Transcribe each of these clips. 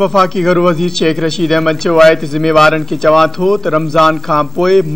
वफ़ाक़ी घरू वज़ीर शेख रशीद अहमद चयो आहे त ज़िम्मेवारनि खे चवां थो त रमज़ान खां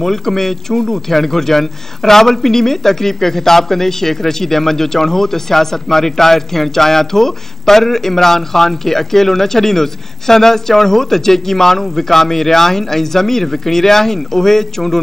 मुल्क में चूंडूं थियणु घुरिजनि। रावलपिंडी में तक़रीब खे ख़िताब कंदे शेख रशीद अहमद जो चवणु हो त सियासत माँ रिटायर थियणु चाहियाँ थो, पर इमरान ख़ान खे अकेलो न छॾींदुसि। संदसि चवणु हो त जेकी माण्हू विकामे रहिया आहिनि ऐं ज़मीर विकिणी रहिया आहिनि, उहे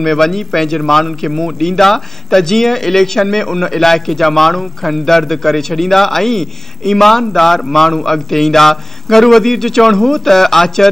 में वञी पंहिंजे माण्हुनि खे मुंहुं ॾींदा त इलेक्शन में उन इलाइक़े जा माण्हू खंडदर्द करे छॾींदा ऐं ईमानदार माण्हू अॻिते ईंदा। वज़ीर जो चवणु हो, त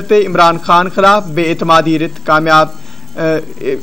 ते इमरान ख़ान ख़िलाफ़ बेएतमादी रित कामयाब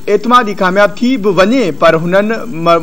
एतमादी कामयाब थी बि वञे पर हुननि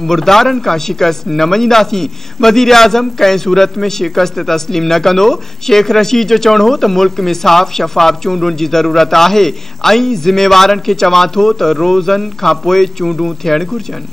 मुर्दारनि शिकस्त न मञींदासीं वज़ीर आज़म कंहिं सूरत में शिकस्त तस्लीम न कंदो। शेख रशीद जो चवणु हो, त मुल्क में साफ़ शफ़ाफ़ चूंडुनि जी ज़रूरत आहे। ऐं ज़िम्मेवारनि खे चवां थो, त रोज़नि पोइ चूंडूं थियणु घुरिजनि।